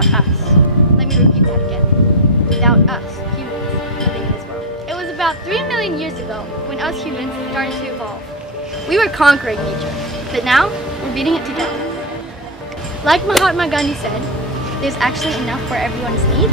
without us. Let me repeat that again. Without us, humans, living in this world. It was about 3 million years ago when us humans started to evolve. We were conquering nature, but now we're beating it to death. Like Mahatma Gandhi said, there's actually enough for everyone's need,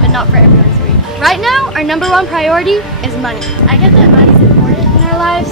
but not for everyone's greed. Right now, our number one priority is money. I get that money is important in our lives,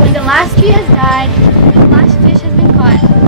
when the last tree has died, the last fish has been caught, the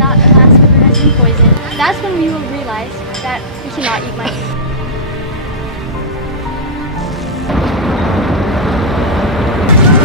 that's when we will realize that we cannot eat money.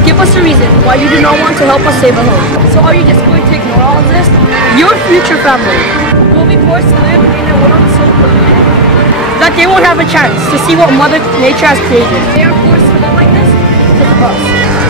Give us a reason why you do not want to help us save our home. So are you just going to ignore all of this? Your future family will be forced to live in a world so polluted that they won't have a chance to see what Mother Nature has created.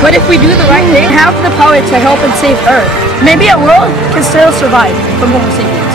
But if we do the right thing, have the power to help and save Earth, maybe a world can still survive from Homo sapiens.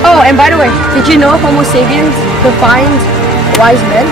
Oh, and by the way, did you know Homo sapiens defined wise men?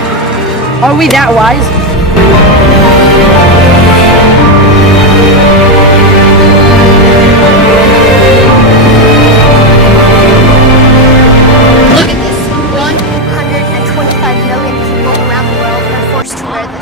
Are we that wise?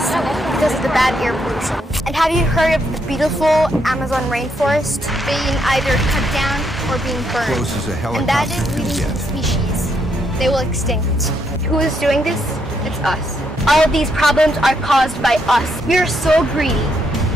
Forced to wear this because of the bad air pollution. And have you heard of the beautiful Amazon rainforest being either cut down or being burned? Close as a and that is helicopter leading to species. They will extinct. Who is doing this? It's us. All of these problems are caused by us. We are so greedy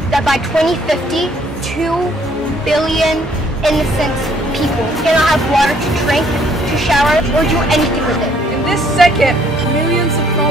that by 2050, 2 billion innocent people cannot have water to drink, to shower, or do anything with it. In this second, millions of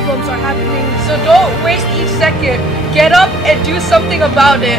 problems are happening. So don't waste each second. Get up and do something about it.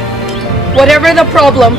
Whatever the problem,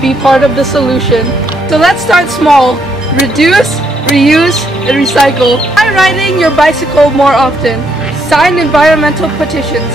be part of the solution. So let's start small. Reduce, reuse, and recycle. Try riding your bicycle more often. Sign environmental petitions.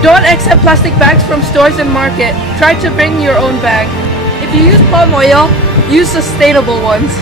Don't accept plastic bags from stores and market. Try to bring your own bag. If you use palm oil, use sustainable ones.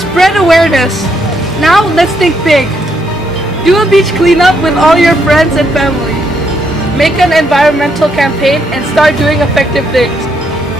Spread awareness. Now let's think big. Do a beach cleanup with all your friends and family. Make an environmental campaign and start doing effective things.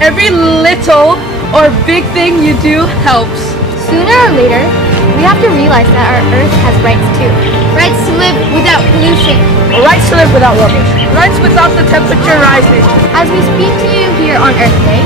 Every little or big thing you do helps. Sooner or later, we have to realize that our Earth has rights too. Rights to live without pollution. Rights to live without rubbish. Rights without the temperature rising. As we speak to you here on Earth Day,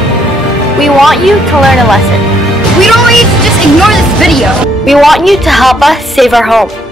we want you to learn a lesson. We don't want you to just ignore this video. We want you to help us save our home.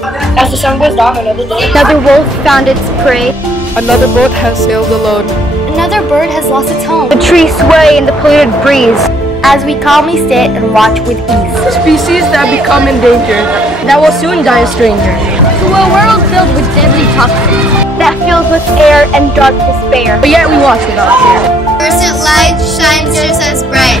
As the sun goes down another day, Another wolf found its prey. another boat has sailed alone. Another bird has lost its home. The trees sway in the polluted breeze. As we calmly sit and watch with ease. Species that become endangered, that will soon die a stranger. To a world filled with deadly toxins. That fills with air and dark despair. But yet we watch without fear. Innocent light shines just as bright.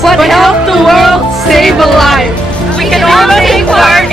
But help the world save a life. We can all take part,